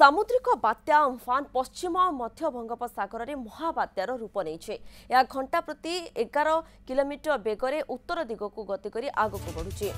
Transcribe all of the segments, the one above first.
ସାମୁଦ୍ରିକ ବାତ୍ୟା ଅମ୍ଫାନ ପଶ୍ଚିମ ମଧ୍ୟ ବଙ୍ଗୋପସାଗରରେ ମହାବାତ୍ୟାର ରୂପ ନେଇଛି ଏହା ଘଣ୍ଟା ପ୍ରତି ଏଗାର କିଲୋମିଟର ବେଗରେ ଉତ୍ତର ଦିଗକୁ ଗତି କରି ଆଗକୁ ବଢ଼ୁଛି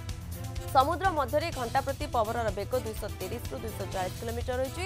ସମୁଦ୍ର ମଧ୍ୟରେ ଘଣ୍ଟା ପ୍ରତି ପବନର ବେଗ ଦୁଇଶହ ତିରିଶରୁ ଦୁଇଶହ ଚାଳିଶ କିଲୋମିଟର ରହିଛି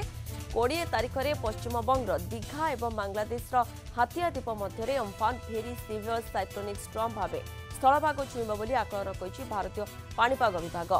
କୋଡ଼ିଏ ତାରିଖରେ ପଶ୍ଚିମବଙ୍ଗର ଦୀଘା ଏବଂ ବାଂଲାଦେଶର ହାତିଆ ଦ୍ୱୀପ ମଧ୍ୟରେ Amphan very severe cyclonic storm ଭାବେ ସ୍ଥଳଭାଗ ଛୁଇଁବ ବୋଲି ଆକଳନ କରିଛି ଭାରତୀୟ ପାଣିପାଗ ବିଭାଗ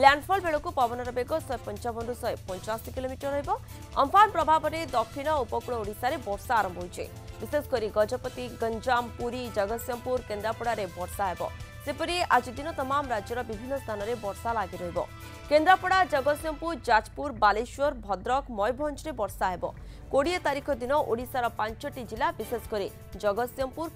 ଲ୍ୟାଣ୍ଡଫଲ୍ ବେଳକୁ ପବନର ବେଗ ଶହେ ପଞ୍ଚାବନରୁ ଶହେ ପଞ୍ଚାଅଶୀ କିଲୋମିଟର ରହିବ ଅମ୍ଫାନ୍ ପ୍ରଭାବରେ ଦକ୍ଷିଣ ଉପକୂଳ ଓଡ଼ିଶାରେ ବର୍ଷା ଆରମ୍ଭ ହୋଇଛି ବିଶେଷ କରି ଗଜପତି ଗଞ୍ଜାମ ପୁରୀ ଜଗତସିଂହପୁର କେନ୍ଦ୍ରାପଡ଼ାରେ ବର୍ଷା ହେବ ସେପରି ଆଜି ଦିନ ତମାମ ରାଜ୍ୟର ବିଭିନ୍ନ ସ୍ଥାନରେ ବର୍ଷା ଲାଗି ରହିବ କେନ୍ଦ୍ରାପଡ଼ା ଜଗତସିଂହପୁର ଯାଜପୁର ବାଲେଶ୍ୱର ଭଦ୍ରକ ମୟୂରଭଞ୍ଜରେ ବର୍ଷା ହେବ କୋଡ଼ିଏ ତାରିଖ ଦିନ ଓଡ଼ିଶାର ପାଞ୍ଚଟି ଜିଲ୍ଲା ବିଶେଷ କରି ଜଗତସିଂହପୁର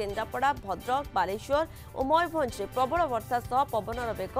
କେନ୍ଦ୍ରାପଡ଼ା ଭଦ୍ରକ ବାଲେଶ୍ୱର ଓ ମୟୂରଭଞ୍ଜରେ ପ୍ରବଳ ବର୍ଷା ସହ ପବନର ବେଗ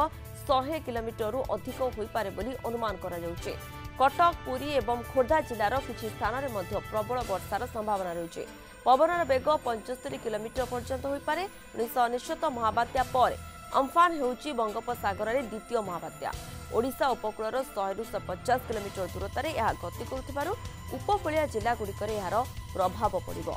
ଶହେ କିଲୋମିଟରରୁ ଅଧିକ ହୋଇପାରେ ବୋଲି ଅନୁମାନ କରାଯାଉଛି କଟକ ପୁରୀ ଏବଂ ଖୋର୍ଦ୍ଧା ଜିଲ୍ଲାର କିଛି ସ୍ଥାନରେ ମଧ୍ୟ ପ୍ରବଳ ବର୍ଷାର ସମ୍ଭାବନା ରହିଛି ପବନର ବେଗ ପଞ୍ଚସ୍ତରି କିଲୋମିଟର ପର୍ଯ୍ୟନ୍ତ ହୋଇପାରେ ଉଣେଇଶହ ଅନେଶ୍ୱତ ମହାବାତ୍ୟା ପରେ ଅମ୍ଫାନ ହେଉଛି ବଙ୍ଗୋପସାଗରରେ ଦ୍ୱିତୀୟ ମହାବାତ୍ୟା ଓଡ଼ିଶା ଉପକୂଳର ଶହେରୁ ଶହ ପଚାଶ କିଲୋମିଟର ଦୂରତାରେ ଏହା ଗତି କରୁଥିବାରୁ ଉପକୂଳିଆ ଜିଲ୍ଲାଗୁଡ଼ିକରେ ଏହାର ପ୍ରଭାବ ପଡ଼ିବ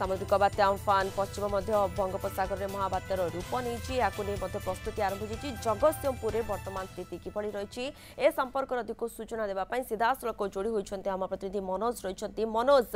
ସାମୁଦ୍ରିକ ବାତ୍ୟା ଅମ୍ଫାନ ପଶ୍ଚିମ ମଧ୍ୟ ବଙ୍ଗୋପସାଗରରେ ମହାବାତ୍ୟାର ରୂପ ନେଇଛି ଏହାକୁ ନେଇ ମଧ୍ୟ ପ୍ରସ୍ତୁତି ଆରମ୍ଭ ହୋଇଛି ଜଗତସିଂହପୁରରେ ବର୍ତ୍ତମାନ ସ୍ଥିତି କିଭଳି ରହିଛି ଏ ସମ୍ପର୍କରେ ଅଧିକ ସୂଚନା ଦେବା ପାଇଁ ସିଧାସଳଖ ଯୋଡ଼ି ହୋଇଛନ୍ତି ଆମ ପ୍ରତିନିଧି ମନୋଜ ରହିଛନ୍ତି ମନୋଜ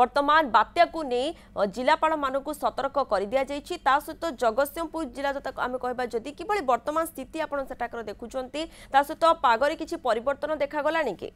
ବର୍ତ୍ତମାନ ବାତ୍ୟାକୁ ନେଇ ଜିଲ୍ଲାପାଳମାନଙ୍କୁ ସତର୍କ କରିଦିଆଯାଇଛି ତା ସହିତ ଜଗତସିଂହପୁର ଜିଲ୍ଲା ଯଥା ଆମେ କହିବା ଯଦି କିଭଳି ବର୍ତ୍ତମାନ ସ୍ଥିତି ଆପଣ ସେଠାକାର ଦେଖୁଛନ୍ତି ତା ସହିତ ପାଗରେ କିଛି ପରିବର୍ତ୍ତନ ଦେଖାଗଲାଣି କି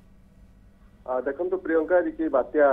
ଦେଖନ୍ତୁ ପ୍ରିୟଙ୍କା ଯେ ବାତ୍ୟା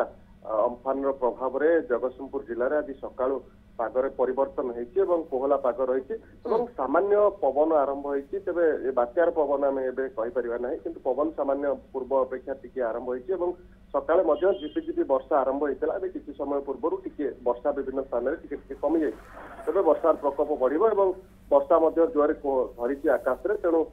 ଅମ୍ଫାନର ପ୍ରଭାବରେ ଜଗତସିଂହପୁର ଜିଲ୍ଲାରେ ଆଜି ସକାଳୁ ପାଗରେ ପରିବର୍ତ୍ତନ ହେଇଛି ଏବଂ କୋହଲା ପାଗ ରହିଛି ଏବଂ ସାମାନ୍ୟ ପବନ ଆରମ୍ଭ ହେଇଛି ତେବେ ଏ ବାତ୍ୟାର ପବନ ଆମେ ଏବେ କହିପାରିବା ନାହିଁ କିନ୍ତୁ ପବନ ସାମାନ୍ୟ ପୂର୍ବ ଅପେକ୍ଷା ଟିକିଏ ଆରମ୍ଭ ହେଇଛି ଏବଂ ସକାଳେ ମଧ୍ୟ ଜିପି ଜିପି ବର୍ଷା ଆରମ୍ଭ ହେଇଥିଲା ଏବେ କିଛି ସମୟ ପୂର୍ବରୁ ଟିକିଏ ବର୍ଷା ବିଭିନ୍ନ ସ୍ଥାନରେ ଟିକେ ଟିକେ କମିଯାଇଛି ତେବେ ବର୍ଷାର ପ୍ରକୋପ ବଢିବ ଏବଂ ବର୍ଷା ମଧ୍ୟ ଜୁଆରେ ଧରିଛି ଆକାଶରେ ତେଣୁ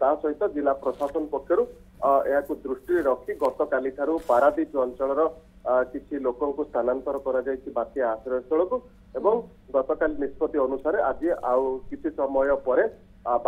ତା ସହିତ ଜିଲ୍ଲା ପ୍ରଶାସନ ପକ୍ଷରୁ ଏହାକୁ ଦୃଷ୍ଟିରେ ରଖି ଗତକାଲି ଠାରୁ ପାରାଦ୍ୱୀପ ଅଞ୍ଚଳର କିଛି ଲୋକଙ୍କୁ ସ୍ଥାନାନ୍ତର କରାଯାଇଛି ବାତ୍ୟା ଆଶ୍ରୟସ୍ଥଳକୁ ଏବଂ ଗତକାଲି ନିଷ୍ପତ୍ତି ଅନୁସାରେ ଆଜି ଆଉ କିଛି ସମୟ ପରେ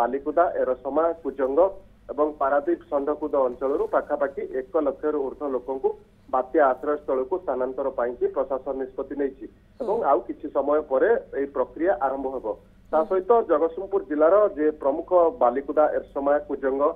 ବାଲିକୁଦା ଏରସମା କୁଜଙ୍ଗ ଏବଂ ପାରାଦ୍ୱୀପ ଷଣ୍ଢକୁଦ ଅଞ୍ଚଳରୁ ପାଖାପାଖି ଏକ ଲକ୍ଷରୁ ଉର୍ଦ୍ଧ୍ୱ ଲୋକଙ୍କୁ ବାତ୍ୟା ଆଶ୍ରୟସ୍ଥଳକୁ ସ୍ଥାନାନ୍ତର ପାଇଁକି ପ୍ରଶାସନ ନିଷ୍ପତ୍ତି ନେଇଛି ଏବଂ ଆଉ କିଛି ସମୟ ପରେ ଏହି ପ୍ରକ୍ରିୟା ଆରମ୍ଭ ହେବ ତା ସହିତ ଜଗତସିଂହପୁର ଜିଲ୍ଲାର ଯେ ପ୍ରମୁଖ ବାଲିକୁଦା ଏରସମା କୁଜଙ୍ଗ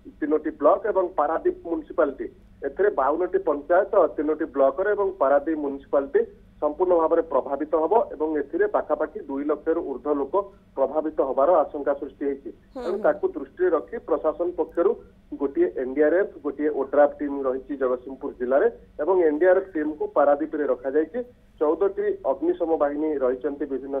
ତିନୋଟି ବ୍ଲକ ଏବଂ ପାରାଦୀପ ମ୍ୟୁନିସିପାଲିଟି ଏଥିରେ ବାଉନଟି ପଞ୍ଚାୟତ ତିନୋଟି ବ୍ଲକରେ ଏବଂ ପାରାଦୀପ ମ୍ୟୁନିସିପାଲିଟି ସମ୍ପୂର୍ଣ୍ଣ ଭାବରେ ପ୍ରଭାବିତ ହେବ ଏବଂ ଏଥିରେ ପାଖାପାଖି ଦୁଇ ଲକ୍ଷରୁ ଉର୍ଦ୍ଧ୍ୱ ଲୋକ ପ୍ରଭାବିତ ହେବାର ଆଶଙ୍କା ସୃଷ୍ଟି ହେଇଛି ତେଣୁ ତାକୁ ଦୃଷ୍ଟିରେ ରଖି ପ୍ରଶାସନ ପକ୍ଷରୁ ଗୋଟିଏ ଏନଡିଆରଏଫ ଗୋଟିଏ ଓଟ୍ରାଫ ଟିମ୍ ରହିଛି ଜଗତସିଂହପୁର ଜିଲ୍ଲାରେ ଏବଂ ଏନଡିଆରଏଫ ଟିମ୍କୁ ପାରାଦୀପରେ ରଖାଯାଇଛି ଚଉଦଟି ଅଗ୍ନିଶମ ବାହିନୀ ରହିଛନ୍ତି ବିଭିନ୍ନ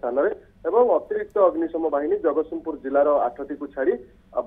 ସ୍ଥାନରେ ଏବଂ ଅତିରିକ୍ତ ଅଗ୍ନିଶମ ବାହିନୀ ଜଗତସିଂହପୁର ଜିଲ୍ଲାର ଆଠଟିକୁ ଛାଡ଼ି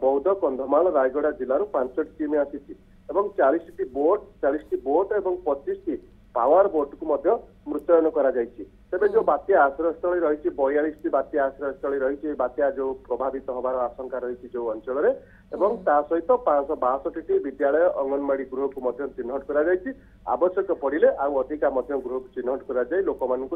ବୌଦ୍ଧ କନ୍ଧମାଳ ରାୟଗଡ଼ା ଜିଲ୍ଲାରୁ ପାଞ୍ଚଟି ଟିମ୍ ଆସିଛି ଏବଂ ଚାଳିଶଟି ବୋଟ୍ ଚାଳିଶଟି ବୋଟ୍ ଏବଂ ପଚିଶଟି ପାୱାର ବୋଟକୁ ମଧ୍ୟ ମୁତୟନ କରାଯାଇଛି ତେବେ ଯେଉଁ ବାତ୍ୟା ଆଶ୍ରୟସ୍ଥଳୀ ରହିଛି ବୟାଳିଶଟି ବାତ୍ୟା ଆଶ୍ରୟସ୍ଥଳୀ ରହିଛି ବାତ୍ୟା ଯେଉଁ ପ୍ରଭାବିତ ହେବାର ଆଶଙ୍କା ରହିଛି ଯେଉଁ ଅଞ୍ଚଳରେ ଏବଂ ତା ସହିତ ପାଞ୍ଚଶହ ବାଷଠିଟି ବିଦ୍ୟାଳୟ ଅଙ୍ଗନବାଡି ଗୃହକୁ ମଧ୍ୟ ଚିହ୍ନଟ କରାଯାଇଛି ଆବଶ୍ୟକ ପଡ଼ିଲେ ଆଉ ଅଧିକା ମଧ୍ୟ ଗୃହକୁ ଚିହ୍ନଟ କରାଯାଇ ଲୋକମାନଙ୍କୁ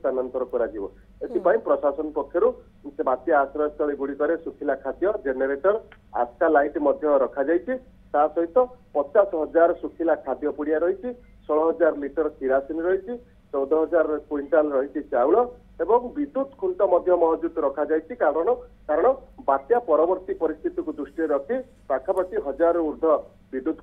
ସ୍ଥାନାନ୍ତର କରାଯିବ ଏଥିପାଇଁ ପ୍ରଶାସନ ପକ୍ଷରୁ ସେ ବାତ୍ୟା ଆଶ୍ରୟସ୍ଥଳୀ ଗୁଡ଼ିକରେ ଶୁଖିଲା ଖାଦ୍ୟ ଜେନେରେଟର ଆସ୍କା ଲାଇଟ୍ ମଧ୍ୟ ରଖାଯାଇଛି ତା ସହିତ ପଚାଶ ହଜାର ଶୁଖିଲା ଖାଦ୍ୟ ପୁଡ଼ିଆ ରହିଛି ଷୋହଳ ହଜାର ଲିଟର କିରାସିନ ରହିଛି ଚଉଦ ହଜାର କୁଇଣ୍ଟାଲ ରହିଛି ଚାଉଳ ଏବଂ ବିଦ୍ୟୁତ ଖୁଣ୍ଟ ମଧ୍ୟ ମହଜୁଦ ରଖାଯାଇଛି କାରଣ କାରଣ ବାତ୍ୟା ପରବର୍ତ୍ତୀ ପରିସ୍ଥିତିକୁ ଦୃଷ୍ଟିରେ ରଖି ପାଖାପାଖି ହଜାର ଉର୍ଦ୍ଧ୍ୱ ବିଦ୍ୟୁତ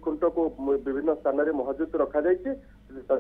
ଖୁଣ୍ଟକୁ ବିଭିନ୍ନ ସ୍ଥାନରେ ମହଜୁଦ ରଖାଯାଇଛି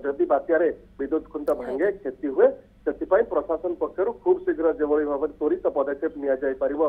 ଯଦି ବାତ୍ୟାରେ ବିଦ୍ୟୁତ ଖୁଣ୍ଟ ଭାଙ୍ଗେ କ୍ଷତି ହୁଏ ସେଥିପାଇଁ ପ୍ରଶାସନ ପକ୍ଷରୁ ଖୁବ୍ ଶୀଘ୍ର ଯେଭଳି ଭାବରେ ତ୍ୱରିତ ପଦକ୍ଷେପ ନିଆଯାଇପାରିବ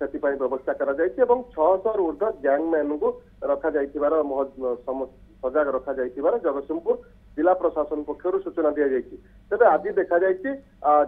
ସେଥିପାଇଁ ବ୍ୟବସ୍ଥା କରାଯାଇଛି ଏବଂ ଛଅଶହରୁ ଉର୍ଦ୍ଧ୍ୱ ଗ୍ୟାଙ୍ଗମ୍ୟାନଙ୍କୁ ରଖାଯାଇଥିବାର ସମସ୍ତ ସଜାଗ ରଖାଯାଇଥିବାର ଜଗତସିଂହପୁର ଜିଲ୍ଲା ପ୍ରଶାସନ ପକ୍ଷରୁ ସୂଚନା ଦିଆଯାଇଛି ତେବେ ଆଜି ଦେଖାଯାଇଛି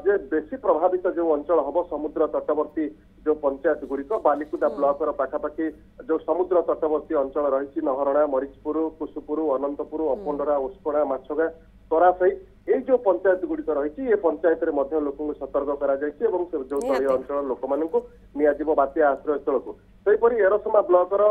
ଯେ ବେଶୀ ପ୍ରଭାବିତ ଯେଉଁ ଅଞ୍ଚଳ ହବ ସମୁଦ୍ର ତଟବର୍ତ୍ତୀ ଯେଉଁ ପଞ୍ଚାୟତ ଗୁଡିକ ବାଲିକୁଦା ବ୍ଲକର ପାଖାପାଖି ଯେଉଁ ସମୁଦ୍ର ତଟବର୍ତ୍ତୀ ଅଞ୍ଚଳ ରହିଛି ନହରଣା ମରିଚପୁର କୁସୁପୁର ଅନନ୍ତପୁର ଅପଣ୍ଡରା ଉସ୍କଣା ମାଛଗା ତରାସାହି ଏଇ ଯେଉଁ ପଞ୍ଚାୟତ ଗୁଡିକ ରହିଛି ଏ ପଞ୍ଚାୟତରେ ମଧ୍ୟ ଲୋକଙ୍କୁ ସତର୍କ କରାଯାଇଛି ଏବଂ ଯେଉଁ ତଳିଆ ଅଞ୍ଚଳ ଲୋକମାନଙ୍କୁ ନିଆଯିବ ବାତ୍ୟା ଆଶ୍ରୟସ୍ଥଳକୁ ସେହିପରି ଏରସମା ବ୍ଲକର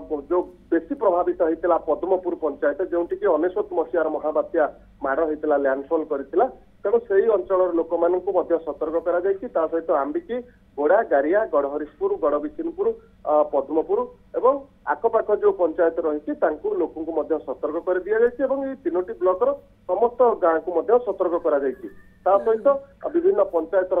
ଯୋଉ ବେଶୀ ପ୍ରଭାବିତ ହେଇଥିଲା ପଦ୍ମପୁର ପଞ୍ଚାୟତ ଯେଉଁଠିକି ଅନେଶ୍ୱତ ମସିହାର ମହାବାତ୍ୟା ମାଡ଼ ହେଇଥିଲା ଲ୍ୟାଣ୍ଡଫଲ୍ କରିଥିଲା ତେଣୁ ସେହି ଅଞ୍ଚଳର ଲୋକମାନଙ୍କୁ ମଧ୍ୟ ସତର୍କ କରାଯାଇଛି ତା ସହିତ ଆମ୍ବିକି ଘୋଡ଼ା ଗାରିଆ ଗଡ଼ହରିଶପୁର ଗଡ଼ବିଶିନପୁର ପଦ୍ମପୁର ଏବଂ ଆଖପାଖ ଯୋଉ ପଞ୍ଚାୟତ ରହିଛି ତାଙ୍କୁ ଲୋକଙ୍କୁ ମଧ୍ୟ ସତର୍କ କରି ଦିଆଯାଇଛି ଏବଂ ଏଇ ତିନୋଟି ବ୍ଲକର ସମସ୍ତ ଗାଁକୁ ମଧ୍ୟ ସତର୍କ କରାଯାଇଛି ତା ସହିତ ବିଭିନ୍ନ ପଞ୍ଚାୟତର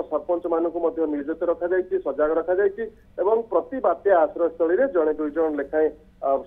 ସରପଞ୍ଚ ମାନଙ୍କୁ ମଧ୍ୟ ନିୟୋଜିତ ରଖାଯାଇଛି ସଜାଗ ରଖାଯାଇଛି ଏବଂ ପ୍ରତି ବାତ୍ୟା ଆଶ୍ରୟସ୍ଥଳୀରେ ଜଣେ ଦୁଇ ଜଣ ଲେଖାଏଁ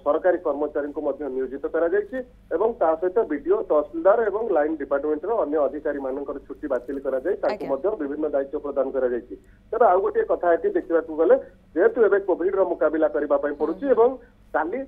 ସରକାରୀ କର୍ମଚାରୀଙ୍କୁ ମଧ୍ୟ ନିୟୋଜିତ କରାଯାଇଛି ଏବଂ ତା ସହିତ ବିଡିଓ ତହସିଲଦାର ଏବଂ ଲାଇନ୍ ଡିପାର୍ଟମେଣ୍ଟର ଅନ୍ୟ ଅଧିକାରୀ ମାନଙ୍କର ଛୁଟି ବାତିଲ କରାଯାଇ ତାଙ୍କୁ ମଧ୍ୟ ବିଭିନ୍ନ ଦାୟିତ୍ୱ ପ୍ରଦାନ କରାଯାଇଛି ତେବେ ଆଉ ଗୋଟିଏ କଥା ଏଠି ଦେଖିବାକୁ ଗଲେ ଯେହେତୁ ଏବେ କୋଭିଡର ମୁକାବିଲା କରିବା ପାଇଁ ପଡୁଛି ଏବଂ କାଲି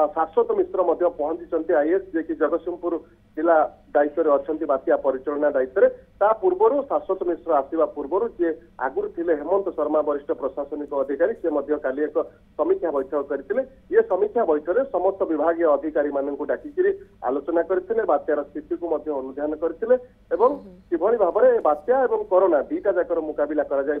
ଶାଶ୍ୱତ ମିଶ୍ର ମଧ୍ୟ ପହଞ୍ଚିଛନ୍ତି ଆଇଏସ୍ ଯିଏକି ଜଗତସିଂହପୁର ଜିଲ୍ଲା ଦାୟିତ୍ୱରେ ଅଛନ୍ତି ବାତ୍ୟା ପରିଚାଳନା ଦାୟିତ୍ୱରେ ତା ପୂର୍ବରୁ ଶାଶ୍ୱତ ମିଶ୍ର ଆସିବା ପୂର୍ବରୁ ଯିଏ ଆଗରୁ ଥିଲେ ହେମନ୍ତ ଶର୍ମା ବରିଷ୍ଠ ପ୍ରଶାସନିକ ଅଧିକାରୀ ସେ ମଧ୍ୟ କାଲି ଏକ ସମୀକ୍ଷା ବୈଠକ କରିଥିଲେ ଏ ସମୀକ୍ଷା ବୈଠକରେ ସମସ୍ତ ବିଭାଗୀୟ ଅଧିକାରୀମାନଙ୍କୁ ଡାକିକିରି ଆଲୋଚନା କରିଥିଲେ ବାତ୍ୟାର ସ୍ଥିତିକୁ ମଧ୍ୟ ଅନୁଧ୍ୟାନ କରିଥିଲେ ଏବଂ କିଭଳି ଭାବରେ ବାତ୍ୟା ଏବଂ କରୋନା ଦୁଇଟା ଯାକର ମୁକାବିଲା କରାଯାଇ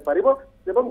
ପାରିବ ଏବଂ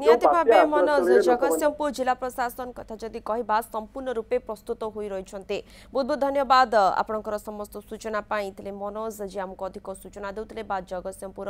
ଜଗତସିଂହପୁର ଜିଲ୍ଲା ପ୍ରଶାସନ କଥା ଯଦି କହିବା ସମ୍ପୂର୍ଣ୍ଣ ରୂପେ ପ୍ରସ୍ତୁତ ହୋଇ ରହିଛନ୍ତି ବହୁତ ବହୁତ ଧନ୍ୟବାଦ ଆପଣଙ୍କର ସମସ୍ତ ସୂଚନା ପାଇଁ ଥିଲେ जगतसिंहपुर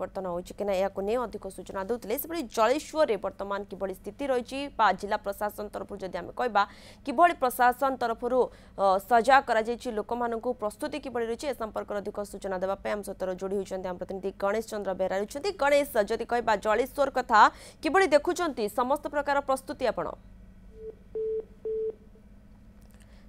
पछि किन यहाँको सूचना दोभी ज्वरमा स्थिति जिला प्रशासन तरफु प्रशासन तरफु सजा सजाइ लोक म प्रस्तुति सम्पर्क अधिक सूचना दबाई जोडी हुन्छ प्रतिनिधि गणेश चंद्र बेहरा गणेश ज्वर कथा प्रकार प्रस्तुति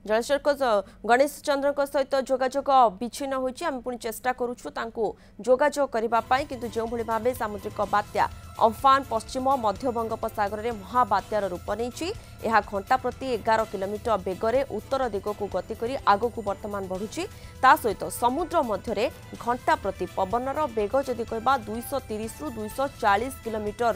ଜଳେଶ୍ୱର ଗଣେଶ ଚନ୍ଦ୍ରଙ୍କ ସହିତ ଯୋଗାଯୋଗ ବିଚ୍ଛିନ୍ନ ହୋଇଛି ଆମେ ପୁଣି ଚେଷ୍ଟା କରୁଛୁ ତାଙ୍କୁ ଯୋଗାଯୋଗ କରିବା ପାଇଁ କିନ୍ତୁ ଯେଉଁଭଳି ଭାବେ ସାମୁଦ୍ରିକ ବାତ୍ୟା ଅମ୍ଫାନ ପଶ୍ଚିମ ମଧ୍ୟ ବଙ୍ଗୋପସାଗରରେ ମହାବାତ୍ୟାର ରୂପ ନେଇଛି ଏହା ଘଣ୍ଟା ପ୍ରତି ଏଗାର କିଲୋମିଟର ବେଗରେ ଉତ୍ତର ଦିଗକୁ ଗତି କରି ଆଗକୁ ବର୍ତ୍ତମାନ ବଢ଼ୁଛି ତା ସହିତ ସମୁଦ୍ର ମଧ୍ୟରେ ଘଣ୍ଟା ପ୍ରତି ପବନର ବେଗ ଯଦି କହିବା ଦୁଇଶହ ତିରିଶରୁ ଦୁଇଶହ ଚାଳିଶ କିଲୋମିଟର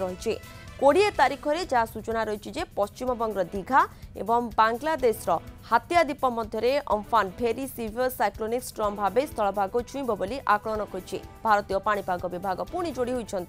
ରହିଛି কোড়িয়ে তারিখরে যা সূচনা রয়েছে যে পশ্চিমবঙ্গর দীঘা এবং বাংলাদেশর হাতিয়া দ্বীপ মধ্যে Amphan very severe cyclonic storm ভাবে স্থলভাগ ছুইঁব বলে আকলন করছে ভারতীয় পাপাগ বিভাগ পুঁ যোড়ি হয়েছেন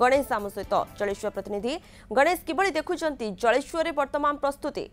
গণেশ আম সহ জলেশ্বর প্রতিনিধি গণেশ কিভাবে দেখুছেন জলেশ্বরের বর্তমান প্রস্তুতি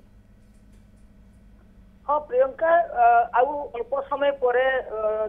হ্যাঁ প্রিয়ঙ্কা ଆଉ ଅଳ୍ପ ସମୟ ପରେ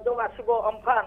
ଯୋଉ ଆସିବ ଅମ୍ଫାନ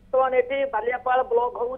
ବର୍ତ୍ତମାନ ଏଠି ବାଲିଆପାଳ ব্লক ହଉ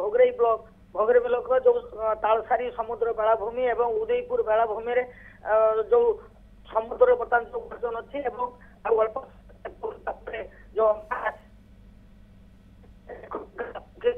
ଭୋଗରେଇ ବ୍ଲକ ভগরে ব্লক ଯେଉଁ ତାଳସାରୀ ସମୁଦ୍ର ବେଳାଭୂମି ଏବଂ ଉଦୟପୁର ବେଳାଭୂମିରେ ଯେଉଁ ସମୁଦ୍ର ବର୍ତ୍ତମାନ ବର୍ଜନ ଅଛି ଏବଂ ଆଉ ଅଳ୍ପ ତାପରେ ଯେଉଁ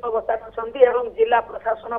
ଅବସ୍ଥାନ ଅଛନ୍ତି ଏବଂ ଜିଲ୍ଲା ପ୍ରଶାସନ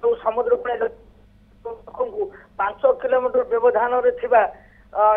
ଯେଉଁ ସମୁଦ୍ର କୂଳ ଲୋକଙ୍କୁ ପାଞ୍ଚ କିଲୋମିଟର ବ୍ୟବଧାନରେ ଥିବା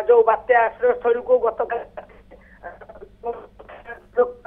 ଯେଉଁ ବାତ୍ୟା ଆଶ୍ରୟସ୍ଥଳୀକୁ ଗତକାଲି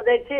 ଯାଇଛି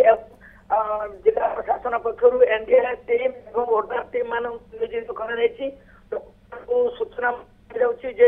ଜିଲ୍ଲା ପ୍ରଶାସନ ପକ୍ଷରୁ ଏନ୍ଡିଆର୍ଏଫ୍ ଟିମ୍ ଏବଂ ଓଡ଼ିଆ ଟିମ୍ ମାନଙ୍କୁ ନିୟୋଜିତ କରାଯାଇଛି ଲୋକମାନଙ୍କୁ ସୂଚନା ଦିଆଯାଉଛି ଯେ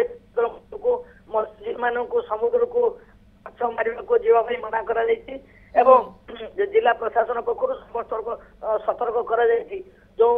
ମତ୍ସ୍ୟଜୀବୀ ମାନଙ୍କୁ ସମୁଦ୍ରକୁ ମାଛ ମାରିବାକୁ ଯିବା ପାଇଁ ମନା କରାଯାଇଛି ଏବଂ ଜିଲ୍ଲା ପ୍ରଶାସନ ପକ୍ଷରୁ ସମସ୍ତଙ୍କ ସତର୍କ କରାଯାଇଛି ଯେଉଁ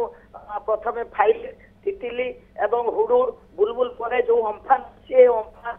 ପ୍ରଥମେ ଫାଇଲ ତିତିଲି ଏବଂ ହୁଡ଼ୁଡ଼ ବୁଲବୁଲ ପରେ ଯେଉଁ ଅମ୍ଫାନ ଅଛି ଏ ଅମ୍ଫାନ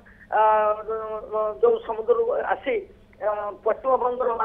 ଯେଉଁ ସମୁଦ୍ରରୁ ଆସି ପଶ୍ଚିମ ବନ୍ଦର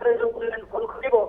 ଖୋଲିବ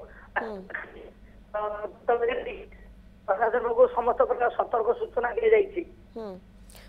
ସମସ୍ତ ପ୍ରକାର ସତର୍କ ସୂଚନା ଦିଆଯାଇଛି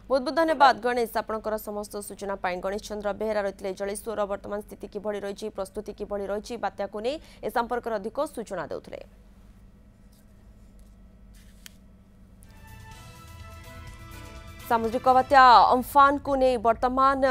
ବହୁତ ବହୁତ ଧନ୍ୟବାଦ ଗଣେଶ ଆପଣଙ୍କର ସମସ୍ତ ସୂଚନା ପାଇଁ ଗଣେଶ ଚନ୍ଦ୍ର ବେହେରା ରହିଥିଲେ ଜଳେଶ୍ୱର ବର୍ତ୍ତମାନ ସ୍ଥିତି କିଭଳି ରହିଛି ପ୍ରସ୍ତୁତି କିଭଳି ରହିଛି ବାତ୍ୟାକୁ ନେଇ ଏ ସମ୍ପର୍କରେ ଅଧିକ ସୂଚନା ଦେଉଥିଲେ सामुद्रिक बात्या अम्फान को नहीं बर्तमान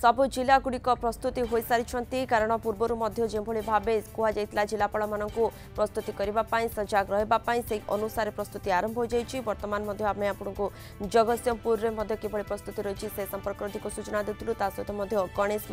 सब जिलागुड़िक प्रस्तुति हो सारी कारण पूर्व जो भाव कहला जिलापा प्रस्तुति करने सजग रही से अनुसार प्रस्तुति आरंभ हो बर्तमान आम आपको जगत सिंहपुर में प्रस्तुति रही से संपर्क अधिक सूचना देखु सहित गणेश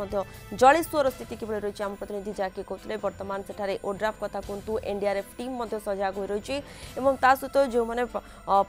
जलेश्वर स्थित कि आम प्रतिनिधि जाके कहते हैं बर्तमान सेठे ओड्राफ कथ कहतु एनडीआरएफ टीम सजग हो रही सहित जो मैंने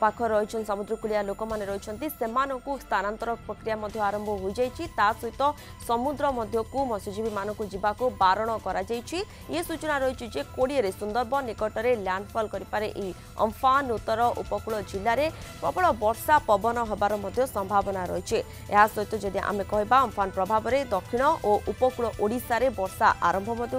पाख रही समुद्रकूलिया लोक मैंने रही ମାନଙ୍କୁ ସ୍ଥାନାନ୍ତର ପ୍ରକ୍ରିୟା ମଧ୍ୟ ଆରମ୍ଭ ହୋଇଯାଇଛି ତା ସହିତ ସମୁଦ୍ର ମଧ୍ୟକୁ ମତ୍ସ୍ୟଜୀବୀମାନଙ୍କୁ ଯିବାକୁ ବାରଣ କରାଯାଇଛି ଏ ସୂଚନା ରହିଛି ଯେ କୋଡ଼ିଏରେ ସୁନ୍ଦରବନ ନିକଟରେ ଲ୍ୟାଣ୍ଡଫଲ୍ କରିପାରେ ଏହି ଅମ୍ଫାନ ଉତ୍ତର ଉପକୂଳ ଜିଲ୍ଲାରେ ପ୍ରବଳ ବର୍ଷା ପବନ ହେବାର ମଧ୍ୟ ସମ୍ଭାବନା ରହିଛି ଏହା ସହିତ ଯଦି ଆମେ କହିବା ଅମ୍ଫାନ ପ୍ରଭାବରେ ଦକ୍ଷିଣ ଓ ଉପକୂଳ ଓଡ଼ିଶାରେ ବର୍ଷା ଆରମ୍ଭ ମଧ୍ୟ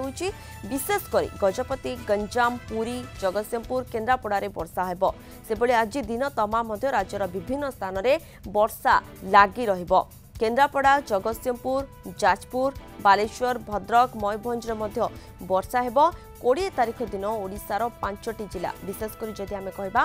ହୋଇଛି ବିଶେଷ କରି ଗଜପତି ଗଞ୍ଜାମ ପୁରୀ ଜଗତସିଂହପୁର କେନ୍ଦ୍ରାପଡ଼ାରେ ବର୍ଷା ହେବ ସେଭଳି ଆଜି ଦିନ ତମା ମଧ୍ୟ ରାଜ୍ୟର ବିଭିନ୍ନ ସ୍ଥାନରେ ବର୍ଷା ଲାଗି ରହିବ କେନ୍ଦ୍ରାପଡ଼ା ଜଗତସିଂହପୁର ଯାଜପୁର ବାଲେଶ୍ୱର ଭଦ୍ରକ ମୟୂରଭଞ୍ଜରେ ମଧ୍ୟ ବର୍ଷା ହେବ କୋଡ଼ିଏ ତାରିଖ ଦିନ ଓଡ଼ିଶାର ପାଞ୍ଚଟି ଜିଲ୍ଲା ବିଶେଷ କରି ଯଦି ଆମେ କହିବା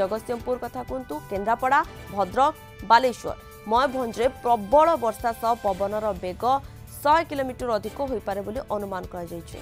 ଜଗତସିଂହପୁର କଥା କୁହନ୍ତୁ କେନ୍ଦ୍ରାପଡ଼ା ଭଦ୍ରକ ବାଲେଶ୍ୱର ମୟୂରଭଞ୍ଜରେ ପ୍ରବଳ ବର୍ଷା ସହ ପବନର ବେଗ ଶହେ କିଲୋମିଟର ଅଧିକ ହୋଇପାରେ ବୋଲି ଅନୁମାନ କରାଯାଇଛି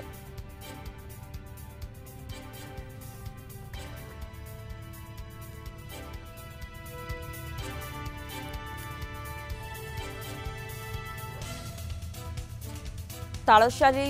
তালশালী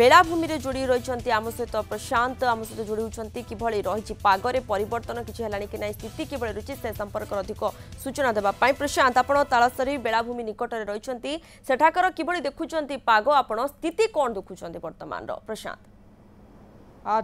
বেলাভূমিরে যোড়ি রয়েছেন আম সহ প্রশান্ত আম সহ যোড়ি হচ্ছেন কিভাবে রয়েছে পাগরে পরিবর্তন কিছু হল কি না স্থিতি কিভাবে রয়েছে সে সম্পর্কের অধিক সূচনা দেওয়া প্রশান্ত আপনার তালশালী বেলাভূমি নিকটরে রয়েছেন সেঠাকার কিভাবে দেখুছেন পাগ আপনার স্থিতি কম দেখুছেন বর্তমান প্রশান্ত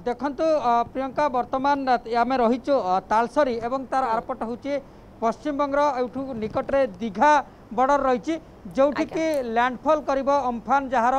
ଦେଖନ୍ତୁ ପ୍ରିୟଙ୍କା ବର୍ତ୍ତମାନ ଆମେ ରହିଛୁ ତାଲସରୀ ଏବଂ ତାର ଆରପଟ ହେଉଛି ପଶ୍ଚିମବଙ୍ଗର ଏଇଠୁ ନିକଟରେ ଦୀଘା ବର୍ଡ଼ର ରହିଛି ଯେଉଁଠିକି ଲ୍ୟାଣ୍ଡଫଲ୍ করব ଅମ୍ଫାନ যাহার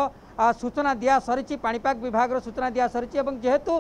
ସୂଚନା ଦିଆସରିଛି ପାଣିପାଗ ବିଭାଗର ସୂଚନା ଦିଆସରିଛି ଏବଂ ଯେହେତୁ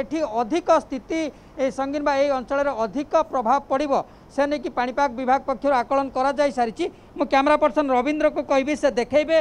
ଏଠି ଅଧିକ ସ୍ଥିତି এই সঙ্গীন বা এই অঞ্চলের অধিক প্রভাব পড়ব সে নাকি পাপাগ বিভাগ পক্ষ আকলন করা যাই সারিছি মু ক্যামেরা পর্সন রবীন্দ্রকে কবি সে দেখাইবে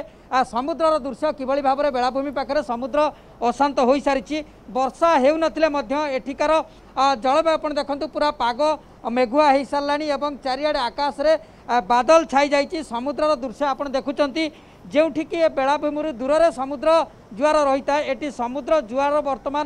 সমুদ্রর দৃশ্য কিভাবে ভাবে বেলাভূমি পাখে সমুদ্র অশান্ত হয়ে সারিছি বর্ষা হেউ নঠিকার জলবায়ু আপনার দেখুন পুরা পাগ মেঘুয়া হয়ে সারা এবং চারিআড়ে আকাশে বাদল ছাই যাই সমুদ্রর দৃশ্য আপনার দেখুম ଯେଉଁଠିକି ଏ ବେଳାଭୂମିରୁ ଦୂରରେ ସମୁଦ୍ର ଜୁଆର ରହିଥାଏ ଏଠି ସମୁଦ୍ର ଜୁଆର ବର୍ତ୍ତମାନ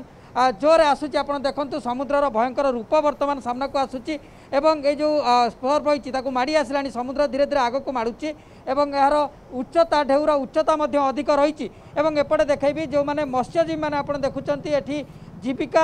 ଜୋରରେ ଆସୁଛି ଆପଣ ଦେଖନ୍ତୁ ସମୁଦ୍ରର ଭୟଙ୍କର ରୂପ ବର୍ତ୍ତମାନ ସାମ୍ନାକୁ ଆସୁଛି ଏବଂ ଏ ଯେଉଁ ସ୍ପର୍ ରହିଛି ତାକୁ ମାଡ଼ି ଆସିଲାଣି ସମୁଦ୍ର ଧୀରେ ଧୀରେ ଆଗକୁ ମାଡ଼ୁଛି ଏବଂ ଏହାର ଉଚ୍ଚତା ଢେଉର ଉଚ୍ଚତା ମଧ୍ୟ ଅଧିକ ରହିଛି ଏବଂ ଏପଟେ ଦେଖେଇବି ଯେଉଁମାନେ ମତ୍ସ୍ୟଜୀବୀମାନେ ଆପଣ ଦେଖୁଛନ୍ତି ଏଠି জীবিকা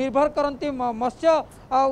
নির্ভর করতে মৎস্য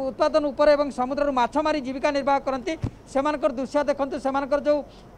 উৎপাদন উপরে এবং সমুদ্রর মাছ মারি জীবিকা নির্বাহ করতে সে দৃশ্য দেখুন সে যে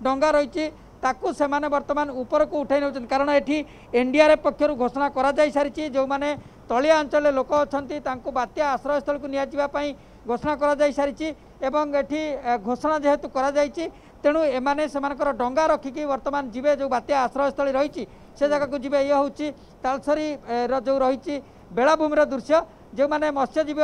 ডঙ্গা রয়েছে ତାକୁ ସେମାନେ ବର୍ତ୍ତମାନ ଉପରକୁ ଉଠାଇ ନେଉଛନ୍ତି କାରଣ ଏଠି ଏନ୍ଡିଆର୍ଏଫ୍ ପକ୍ଷରୁ ଘୋଷଣା କରାଯାଇ ସାରିଛି ଯେଉଁମାନେ ତଳିଆ ଅଞ୍ଚଳରେ ଲୋକ ଅଛନ୍ତି ତାଙ୍କୁ ବାତ୍ୟା ଆଶ୍ରୟସ୍ଥଳୀକୁ ନିଆଯିବା ପାଇଁ ଘୋଷଣା କରାଯାଇ ସାରିଛି ଏବଂ ଏଠି ଘୋଷଣା ଯେହେତୁ କରାଯାଇଛି ତେଣୁ ଏମାନେ ସେମାନଙ୍କର ଡଙ୍ଗା ରଖିକି ବର୍ତ୍ତମାନ ଯିବେ ଯେଉଁ ବାତ୍ୟା ଆଶ୍ରୟସ୍ଥଳୀ ରହିଛି ସେ ଜାଗାକୁ ଯିବେ ଇଏ ହେଉଛି ତାଳସରୀର ଯେଉଁ ରହିଛି ବେଳାଭୂମିର ଦୃଶ୍ୟ ଯେଉଁମାନେ ମତ୍ସ୍ୟଜୀବୀ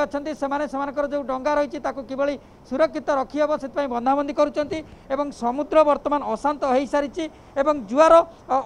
ଅଛନ୍ତି ସେମାନେ ସେମାନଙ୍କର ଯେଉଁ ଡଙ୍ଗା ରହିଛି ତାକୁ କିଭଳି ସୁରକ୍ଷିତ ରଖିହେବ ସେଥିପାଇଁ ବନ୍ଧାବନ୍ଦୀ କରୁଛନ୍ତି ଏବଂ ସମୁଦ୍ର ବର୍ତ୍ତମାନ ଅଶାନ୍ତ ହୋଇସାରିଛି ଏବଂ ଜୁଆର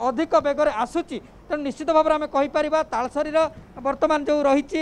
ଅଧିକ ବେଗରେ ଆସୁଛି ତେଣୁ ନିଶ୍ଚିତ ଭାବରେ ଆମେ କହିପାରିବା ତାଳସରୀର ବର୍ତ୍ତମାନ ଯେଉଁ ରହିଛି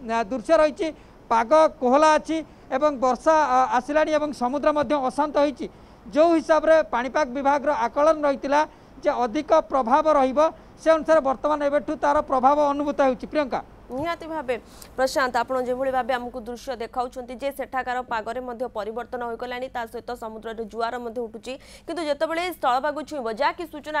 ଦୃଶ୍ୟ ରହିଛି ପାଗ କୋହଲା ଅଛି ଏବଂ ବର୍ଷା ଆସିଲାଣି ଏବଂ ସମୁଦ୍ର ମଧ୍ୟ ଅଶାନ୍ତ ହୋଇଛି ଯେଉଁ ହିସାବରେ ପାଣିପାଗ ବିଭାଗର ଆକଳନ ରହିଥିଲା ଯେ ଅଧିକ ପ୍ରଭାବ ରହିବ ସେ ଅନୁସାରେ ବର୍ତ୍ତମାନ ଏବେଠୁ ତା'ର ପ୍ରଭାବ ଅନୁଭୂତ ହେଉଛି ପ୍ରିୟଙ୍କା নিহতি ভাবে প্রশান্ত আপনার যেভাবে ভাবে আমি দৃশ্য দেখাও যে সেঠাকার পাগরে পরিবর্তন হয়ে গলা তা সহ সমুদ্রের জুয়ার উঠুছি কিন্তু যেতবে স্থলভাগ ছুঁব যা কি সূচনা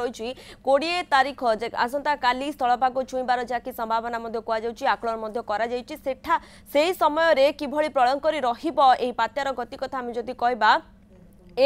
রয়েছে কোড়িয়ে তারিখ আসন্তকালি স্থলভাগ ছুঁবার যা কি সম্ভাবনা কুযাচ্ছে আকলন করা যাই সেঠা সেই সময়ের কিভাবে প্রলঙ্করী রহব এই বাত্যার গতি কথা আমি যদি কহবা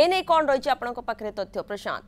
এনে কণ রয়েছে আপনার পাখে তথ্য প্রশান্ত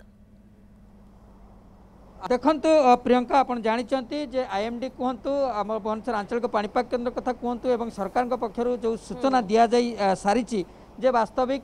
ଦେଖନ୍ତୁ ପ୍ରିୟଙ୍କା ଆପଣ ଜାଣିଛନ୍ତି ଯେ ଆଇଏମ୍ଡି କୁହନ୍ତୁ ଆମ ଭୁବନେଶ୍ୱର ଆଞ୍ଚଳିକ ପାଣିପାଗ କେନ୍ଦ୍ର କଥା କୁହନ୍ତୁ ଏବଂ ସରକାରଙ୍କ ପକ୍ଷରୁ ଯେଉଁ ସୂଚନା ଦିଆଯାଇ ସାରିଛି যে বাস্তবিক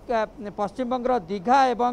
পশ্চিমবঙ্গর দীঘা এবং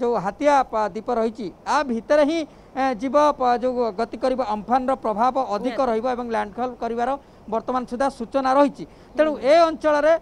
যে হাতিয়া দ্বীপ রয়েছে আ ভিতরে হি যাব যে গতি করব অম্ফানর প্রভাব অধিক রহব এবং ল্যান্ডফল করবার ବର୍ତ୍ତମାନ ସୁଦ୍ଧା ସୂଚନା ରହିଛି ତେଣୁ ଏ ଅଞ୍ଚଳରେ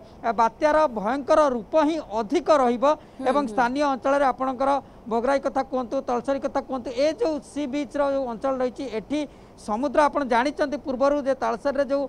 ବାତ୍ୟାର ଭୟଙ୍କର ରୂପ ହିଁ ଅଧିକ ରହିବ ଏବଂ ସ୍ଥାନୀୟ ଅଞ୍ଚଳରେ ଆପଣଙ୍କର ବଗରାଇ କଥା କୁହନ୍ତୁ ତଳସରୀ କଥା କୁହନ୍ତୁ ଏ ଯେଉଁ ସି ବିଚ୍ର ଯେଉଁ ଅଞ୍ଚଳ ରହିଛି ଏଠି ସମୁଦ୍ର ଆପଣ ଜାଣିଛନ୍ତି ପୂର୍ବରୁ ଯେ ତାଳସରୀରେ ଯେଉଁ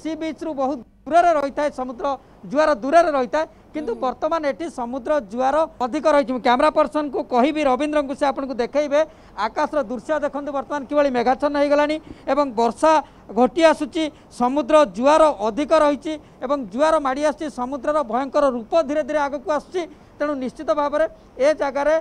ସି ବିଚ୍ରୁ ବହୁତ ଦୂରରେ ରହିଥାଏ ସମୁଦ୍ର ଜୁଆର ଦୂରରେ ରହିଥାଏ কিন্তু বর্তমান এটি সমুদ্র জুয়ার অধিক রয়েছে ক্যামেরা পর্সন কু কবি রবীন্দ্র সে আপনার দেখাইবে আকাশর দৃশ্য দেখুন বর্তমান কিভাবে মেঘাচ্ছন্ন হয়ে গলানি এবং বর্ষা ঘটি আসুচি সমুদ্র জুয়ার অধিক রয়েছে এবং জুয়ার মাড়ি আসছে সমুদ্রর ভয়ঙ্কর রূপ ধীরে ধীরে আগুক আসছে তেমন নিশ্চিত ভাবে এ জায়গায়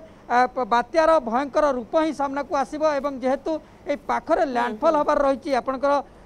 বাত্যার ভয়ঙ্কর রূপ হি সামনাকু আসব এবং যেহেতু এই পাখে ল্যান্ডফল হবার রয়েছে আপনার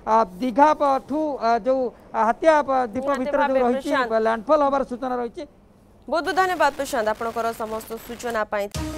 ଦୀଘାଠୁ ଯେଉଁ ହାତିଆ ଦ୍ୱୀପ ଭିତରେ ଯେଉଁ ରହିଛି ଲ୍ୟାଣ୍ଡଫଲ୍ ହେବାର ସୂଚନା ରହିଛି ବହୁତ ବହୁତ ଧନ୍ୟବାଦ ପ୍ରଶାନ୍ତ ଆପଣଙ୍କର ସମସ୍ତ ସୂଚନା ପାଇଁ